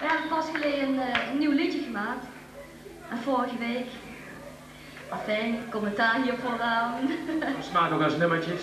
We hebben pas geleden eh, een, nieuw liedje gemaakt. En vorige week. Afijn, commentaar hier vooraan. Het smaakt nog als nummertjes.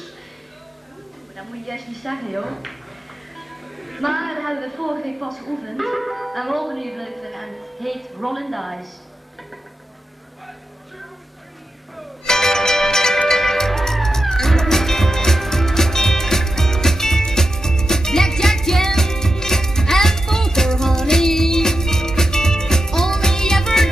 Dat moet je juist niet zeggen, joh. Maar dat hebben we vorige week pas geoefend. En we horen nu leuk en het heet and Dice.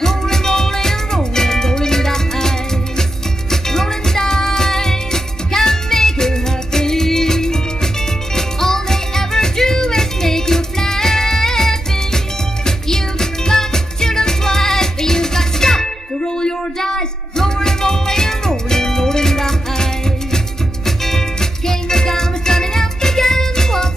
rolling, rolling.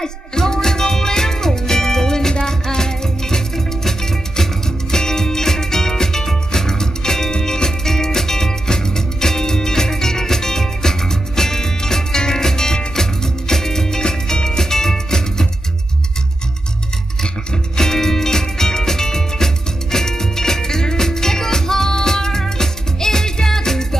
dice, rolling, rolling, rolling, rolling dice.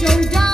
So dumb.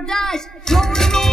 Kodash.